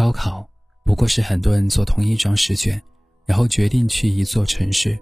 高考不过是很多人做同一张试卷，然后决定去一座城市，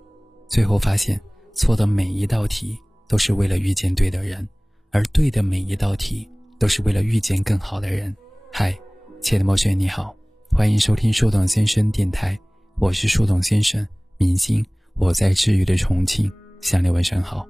最后发现错的每一道题都是为了遇见对的人，而对的每一道题都是为了遇见更好的人。嗨，亲爱的莫轩，你好，欢迎收听树洞先生电台，我是树洞先生，明星，我在治愈的重庆向你问声好。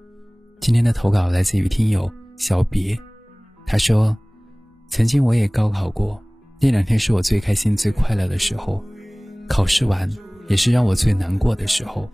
今天的投稿来自于听友小别，他说：“曾经我也高考过，那两天是我最开心、最快乐的时候。考试完也是让我最难过的时候。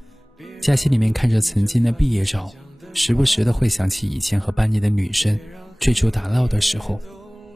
假期里面看着曾经的毕业照，时不时的会想起以前和班里的女生追逐打闹的时候，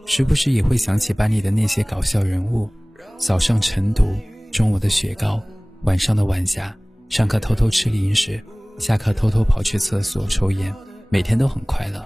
时不时也会想起班里的那些搞笑人物。早上晨读，中午的雪糕，晚上的晚霞，上课偷偷吃零食。”下课偷偷跑去厕所抽烟，每天都很快乐。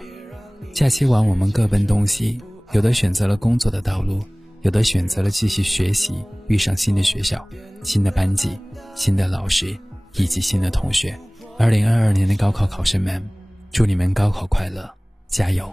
假期完，我们各奔东西，有的选择了工作的道路，有的选择了继续学习，遇上新的学校、新的班级、新的老师以及新的同学。二零二二年的高考考生们，祝你们高考快乐，加油！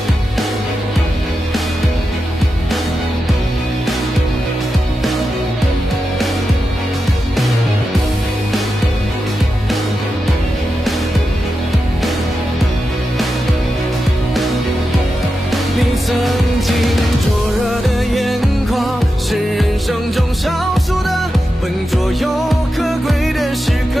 曾经灼热的眼眶是人生中少数的笨拙又可贵的时刻。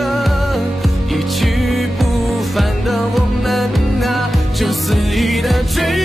一去不返的我们啊就肆意的追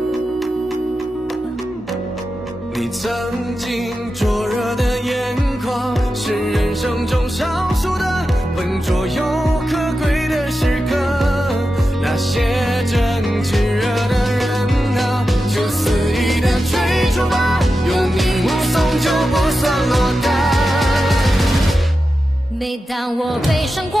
每当我悲伤过，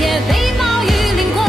也被暴雨淋过，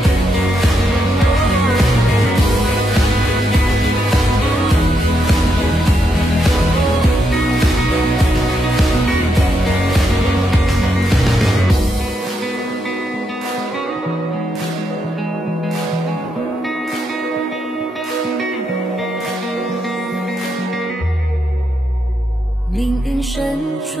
深处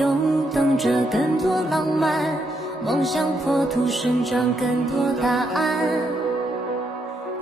涌动着更多浪漫，梦想破土生长更多答案。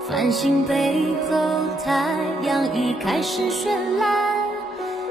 繁星背后，太阳已开始绚烂。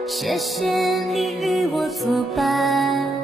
谢谢你与我作伴。